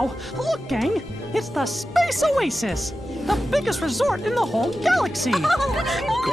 Wow! Look, gang! It's the Space Oasis! The biggest resort in the whole galaxy! Oh,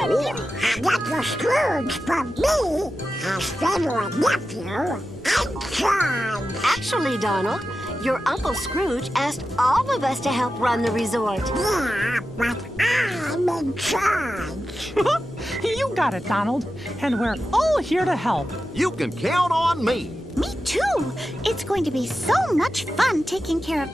and that was Scrooge but me, as favorite nephew, and John. Actually, Donald, your Uncle Scrooge asked all of us to help run the resort. Yeah, but I'm in charge. you got it, Donald. And we're all here to help. You can count on me. Me too. It's going to be so much fun taking care of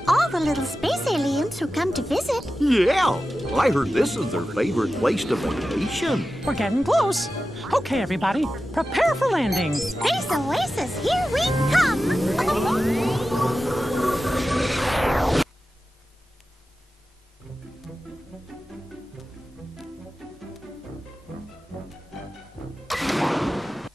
all the little space aliens who come to visit. Yeah, I heard this is their favorite place to vacation. We're getting close. Okay, everybody, prepare for landing. Space Oasis, here we come!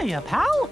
Hiya, pal.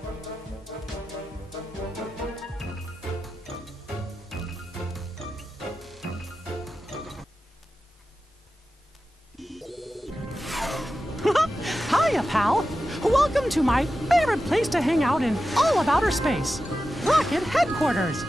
Hiya, pal. Welcome to my favorite place to hang out in all of outer space Rocket Headquarters.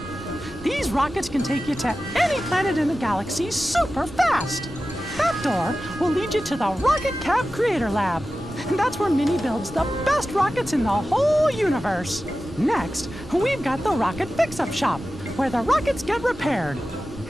These rockets can take you to any planet in the galaxy super fast. That door will lead you to the Rocket Cab Creator Lab. And that's where Minnie builds the best rockets in the whole universe. Next, we've got the Rocket Fix Up Shop, where the rockets get repaired.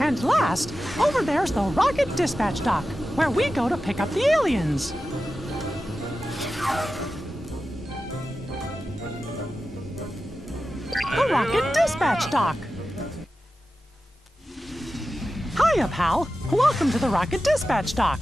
And last, over there's the Rocket Dispatch Dock, where we go to pick up the aliens. The Rocket Dispatch Dock. Hiya, pal. Welcome to the Rocket Dispatch Dock.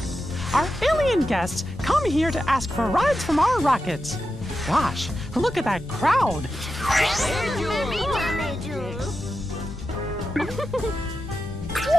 Our alien guests come here to ask for rides from our rockets. Gosh, look at that crowd.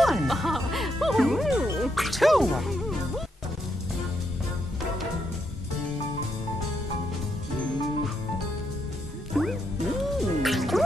One, two,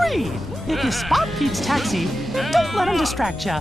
three. If you spot Pete's taxi, don't let him distract you.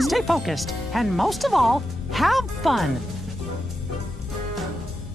Stay focused, and most of all, have fun.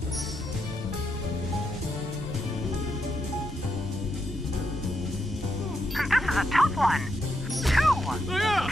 This is a tough one. Two. Oh, Zero.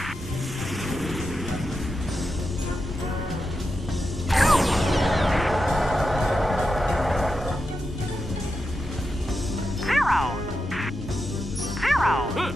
Zero. Hmm.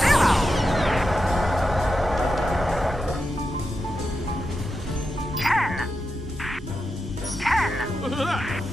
Zero. Ten. Ten.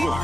Okay,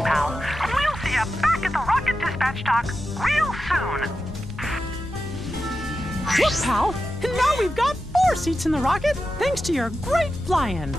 pal. We'll see you back at the Rocket Dispatch Dock real soon. Look, pal. Now we've got four seats in the rocket thanks to your great flying.